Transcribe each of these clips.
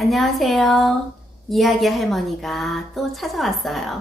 안녕하세요. 이야기 할머니가 또 찾아왔어요.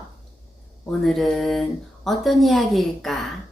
오늘은 어떤 이야기일까?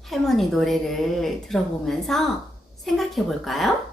할머니 노래를 들어보면서 생각해 볼까요?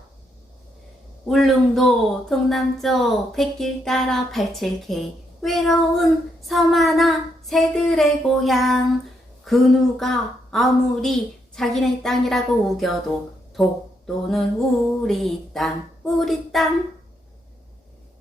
울릉도 동남쪽 백길 따라 87K 외로운 섬 하나 새들의 고향 그 누가 아무리 자기네 땅이라고 우겨도 독도는 우리 땅 우리 땅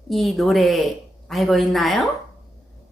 이 노래 알고 있나요?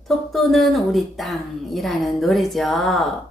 독도는 우리 땅이라는 노래죠.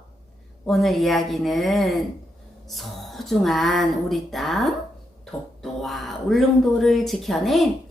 오늘 이야기는 소중한 우리 땅 독도와 울릉도를 지켜낸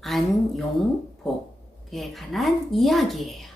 안용복에 관한 이야기예요.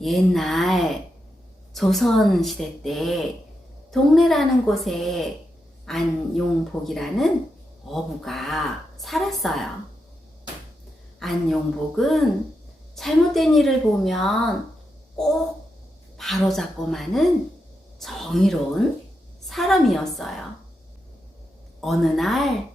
옛날 조선시대 때 동래라는 곳에 안용복이라는 어부가 살았어요. 안용복은 잘못된 일을 보면 꼭 바로잡고 마는 정의로운 사람이었어요. 어느 날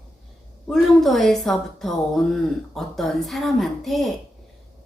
울릉도에서부터 온 어떤 사람한테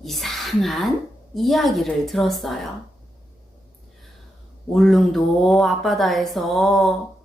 이상한 이야기를 들었어요. 울릉도 앞바다에서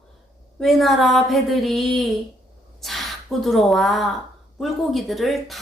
외나라 배들이 자꾸 들어와 물고기들을 다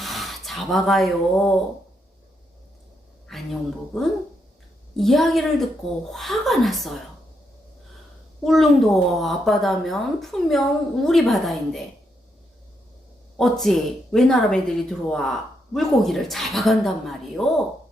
잡아가요. 안용복은 이야기를 듣고 화가 났어요. 울릉도 앞바다면 분명 우리 바다인데 어찌 외나라 배들이 들어와 물고기를 잡아간단 말이요?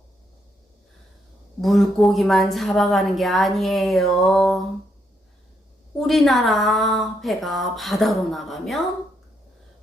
물고기만 잡아가는 게 아니에요. 우리나라 배가 바다로 나가면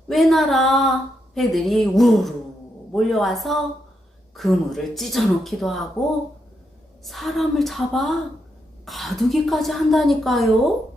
외나라 배들이 우르르 몰려와서 그물을 찢어놓기도 하고 사람을 잡아 가두기까지 한다니까요.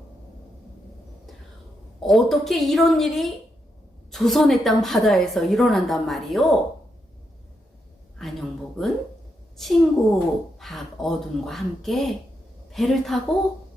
어떻게 이런 일이 조선의 땅 바다에서 일어난단 말이요? 안영복은 친구 박어둔과 함께 배를 타고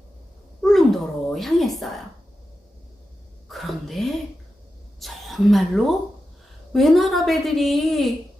울릉도로 향했어요. 그런데 정말로 외나라 배들이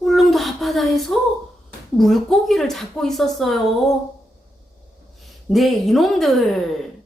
울릉도 앞바다에서 물고기를 잡고 있었어요. 네, 이놈들.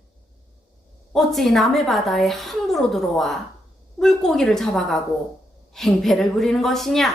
어찌 남의 바다에 함부로 들어와 물고기를 잡아가고 행패를 부리는 것이냐?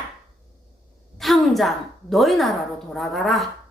당장 너희 나라로 돌아가라.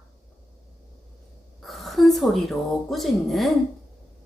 큰 소리로 꾸짖는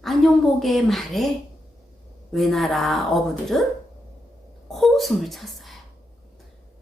안용복의 말에 외나라 어부들은 코웃음을 쳤어요.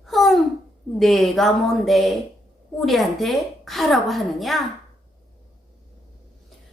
흥, 내가 뭔데 우리한테 가라고 하느냐?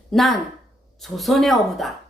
난 조선의 어부다.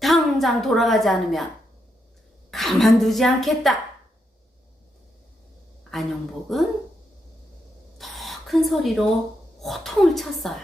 당장 돌아가지 않으면 가만두지 않겠다. 안용복은 더 큰 소리로 호통을 쳤어요.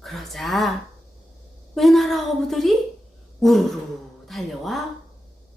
그러자 외나라 어부들이 우르르 달려와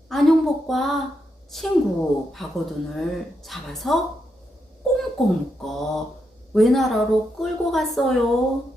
안용복과 친구 박어둔을 잡아서 꽁꽁 묶어 외나라로 끌고 갔어요.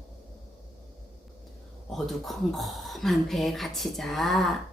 어두컴컴한 배에 갇히자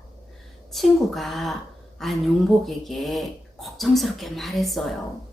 친구가 안용복에게 걱정스럽게 말했어요.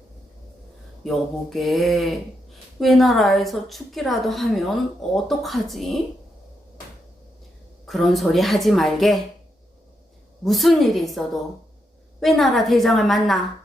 여보게, 외나라에서 죽기라도 하면 어떡하지? 그런 소리 하지 말게. 무슨 일이 있어도 외나라 대장을 만나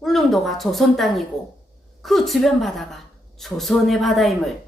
울릉도가 조선 땅이고 그 주변 바다가 조선의 바다임을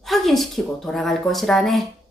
확인시키고 돌아갈 것이라네.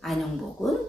안영복은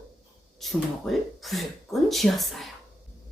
주먹을 불끈 쥐었어요.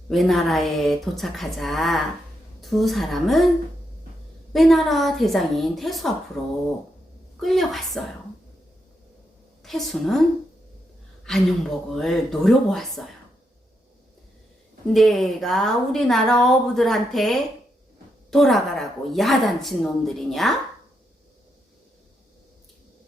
외나라에 도착하자 두 사람은 외나라 대장인 태수 앞으로 끌려갔어요. 태수는 안용복을 노려보았어요. 내가 우리나라 어부들한테 돌아가라고 야단친 놈들이냐?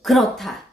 그렇다.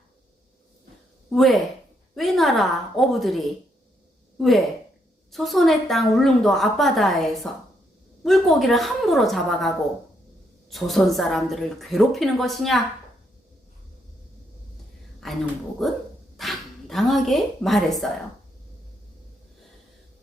왜? 외나라 어부들이 왜 조선의 땅 울릉도 앞바다에서 물고기를 함부로 잡아가고 조선 사람들을 괴롭히는 것이냐? 안용복은 당당하게 말했어요.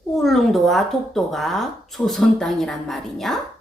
울릉도와 독도가 조선 땅이란 말이냐?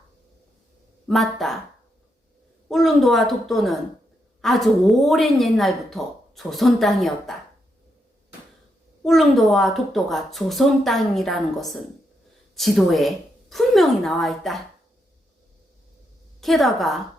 맞다. 울릉도와 독도는 아주 오랜 옛날부터 조선 땅이었다. 울릉도와 독도가 조선 땅이라는 것은 지도에 분명히 나와 있다. 게다가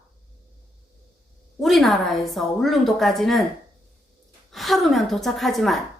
우리나라에서 울릉도까지는 하루면 도착하지만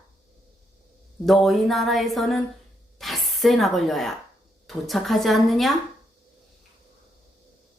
너희 나라에서는 닷새나 걸려야 도착하지 않느냐?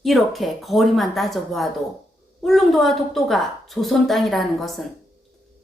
이렇게 거리만 따져보아도 울릉도와 독도가 조선 땅이라는 것은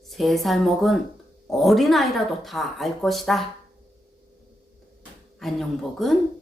세 살 먹은 어린아이라도 다 알 것이다. 안용복은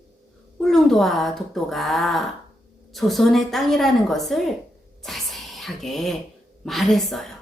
울릉도와 독도가 조선의 땅이라는 것을 자세하게 말했어요.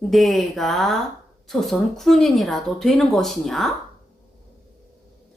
내가 조선 군인이라도 되는 것이냐?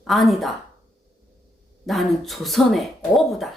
아니다. 나는 조선의 어부다.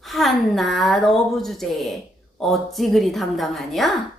한낱 어부 주제에 어찌 그리 당당하냐?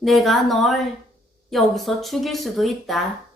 내가 널 여기서 죽일 수도 있다.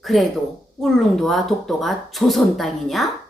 그래도 울릉도와 독도가 조선 땅이냐?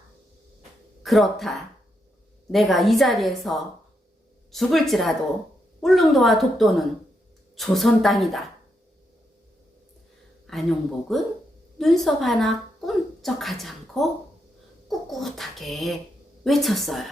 그렇다. 내가 이 자리에서 죽을지라도 울릉도와 독도는 조선 땅이다. 안용복은 눈썹 하나 꿈쩍하지 않고 꿋꿋하게 외쳤어요.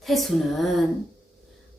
태수는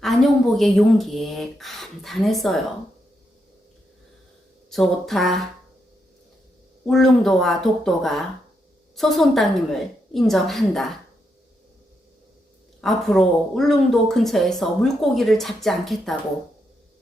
안용복의 용기에 감탄했어요. 좋다. 울릉도와 독도가 조선 땅임을 인정한다. 앞으로 울릉도 근처에서 물고기를 잡지 않겠다고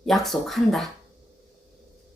약속한다.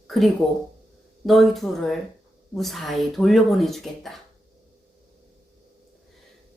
그리고 너희 둘을 무사히 돌려보내주겠다.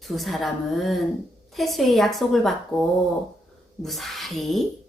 두 사람은 태수의 약속을 받고 무사히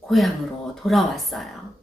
고향으로 돌아왔어요.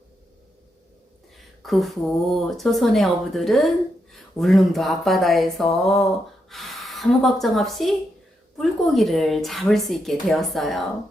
그 후 조선의 어부들은 울릉도 앞바다에서 아무 걱정 없이 물고기를 잡을 수 있게 되었어요.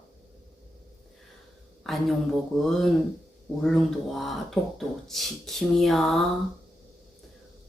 안용복은 울릉도와 독도 지킴이야.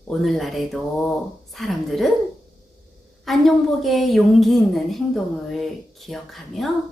오늘날에도 사람들은 안용복의 용기 있는 행동을 기억하며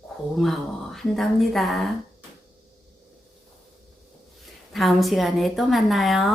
고마워 한답니다. 다음 시간에 또 만나요.